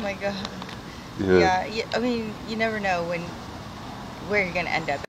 my god. Yeah. Yeah. yeah, I mean, you never know when where you're gonna end up.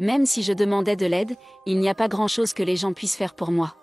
Même si je demandais de l'aide, il n'y a pas grand-chose que les gens puissent faire pour moi.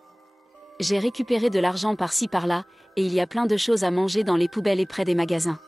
J'ai récupéré de l'argent par-ci par-là, et il y a plein de choses à manger dans les poubelles et près des magasins.